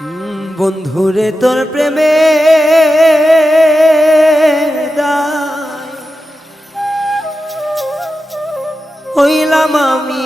বন্ধুরে তোর প্রেমে হইলাম আমি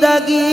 দাগি।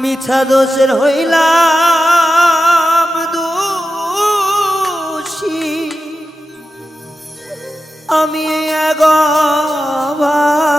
মিছা দোষের হইলাম দোষী। আমি এগভাগি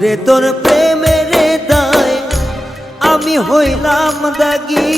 বন্ধুরে তোর প্রেমের দায়, আমি হইলাম দাগি।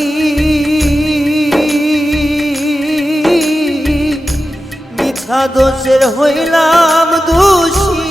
মিথ্যা দোষের হইলাম দোষী,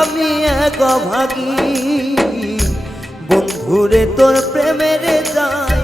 আমি এক ভাগি বন্ধুরে তোর প্রেমের দায়,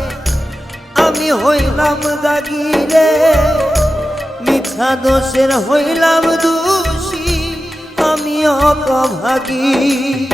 আমি হইলাম দাগি রে। মিথ্যা দোষের হইলাম দোষী। আমি অকভাগী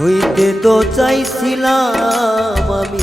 হইতে তো চাইছিলাম আমি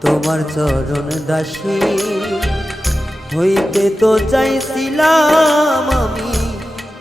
তোমার চরণ দাসী। হইতে তো চাইছিলাম আমি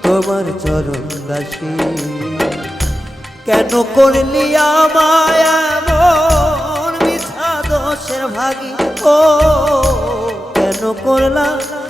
তোমার চরণ দাসী। কেন করলি আমায় মিথ্যা দোষের ভাগী? ও, কেন করলাম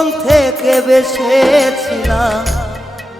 জীবন থেকে বেসেছিলাম।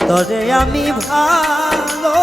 তবে আমি ভালো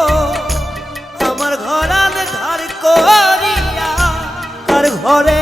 আমার ঘর আমি ধার করিয়া তার ঘরে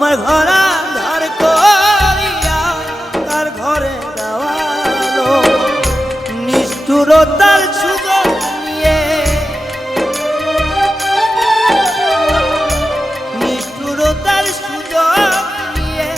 আমার ঘর ধার করিয়া তার ঘরে দেওয়ালো। নিষ্ঠুরতার সুযোগ নিয়ে। নিষ্ঠুরতার সুযোগ নিয়ে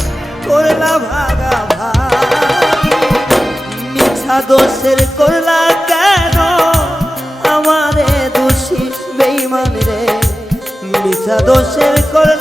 করলা ভাগা ভাগি। মিছা দোষের করলা কেন? আমারে দোষী বেইমান রে। মিছা দোষের করলা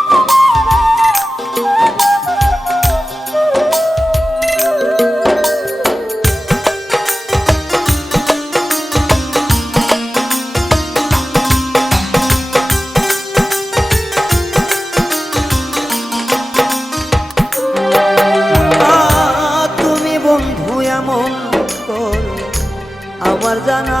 আমার জানা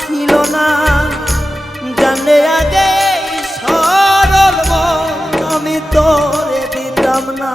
ছিল না। জানলে আগে সব আমি তোরে দিতাম না।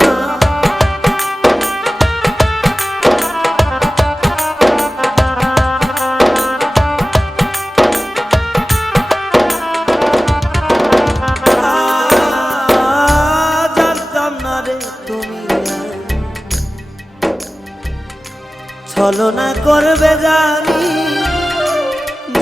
ছলনা করবে জানি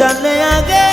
জানলে আগে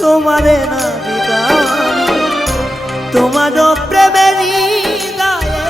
তোমারে না দিদানি তোমার প্রেমেরই গায়ে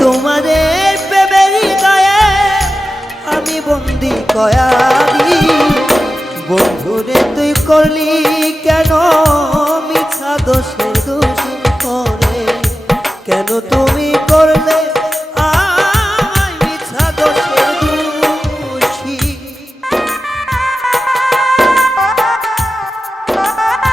তোমাদের প্রেমেরই গায়ে আমি বন্দি কয়াদি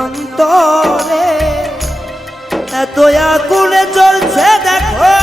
অন্তরে এত আগুনে জ্বলছে দেখো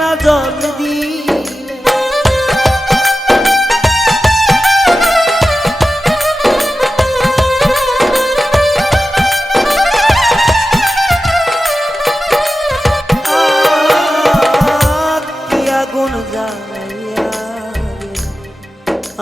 না জল রে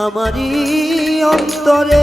আমারই অন্তরে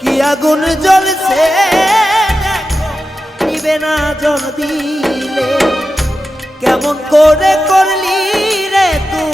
কি আগুন জ্বলছে? দেখো, নিবে না জল দিলে। কেমন করে করলি রে তুই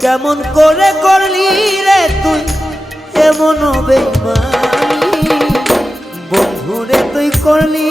কেমন করে করলি রে তুই? এমন বেমানি বন্ধুরে তুই করলি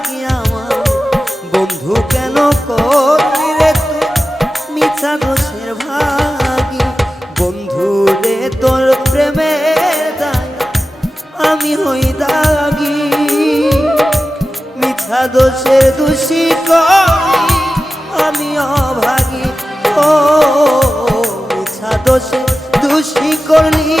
দোষে দোষী করলি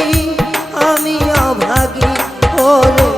আমি অভাগী হলে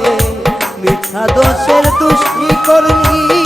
মিঠা দোষের দোষী করলি।